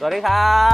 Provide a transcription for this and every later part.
สวัสดีครั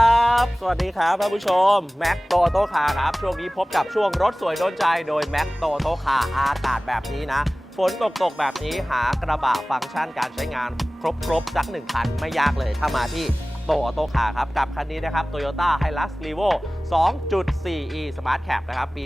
บ สวัสดีครับท่านผู้ชมแม็กโตโตคาครับ ช่วงนี้พบกับช่วงรถสวยโดนใจโดยแม็กโตโตคาอากาศแบบนี้นะ ฝนตกตกแบบนี้หากระบะฟังก์ชันการใช้งาน ครบครบสักหนึ่งคันไม่ยากเลยถ้ามาที่ โตโตคาครับ กับคันนี้นะครับ Toyota Hilux Revo 2.4e Smart Cab นะครับ ปี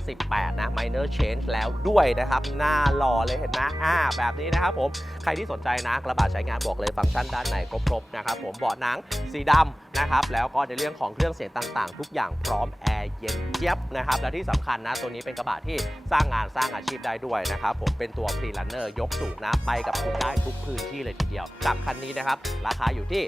2018 นะ Minor Change แล้วด้วยนะครับ หน้าหล่อเลยเห็นไหมอ่าแบบนี้นะครับผม ใครที่สนใจนะ กระบะใช้งานบอกเลยฟังก์ชันด้านในครบๆนะครับผมเบาะหนังสีดำ นะครับ แล้วก็ในเรื่องของเครื่องเสียงต่างๆ ทุกอย่างพร้อมแอร์เย็นเจี๊ยบนะครับ และที่สำคัญนะ ตัวนี้เป็นกระบะที่สร้างงานสร้างอาชีพได้ด้วยนะครับ ผมเป็นตัวพรีลันเนอร์ยกสูงนะ ไปกับคุณได้ทุกพื้นที่เลยทีเดียว กับคันนี้นะครับ ราคาอยู่ที่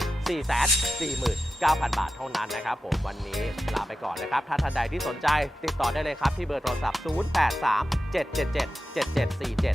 449,000 บาทเท่านั้นนะครับ ผมวันนี้ลาไปก่อนนะครับถ้าท่านใดที่สนใจติดต่อได้เลยครับที่เบอร์โทรศัพท์ 083 777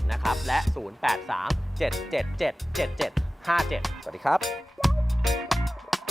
7747 นะครับและ 083 777 7757 สวัสดีครับ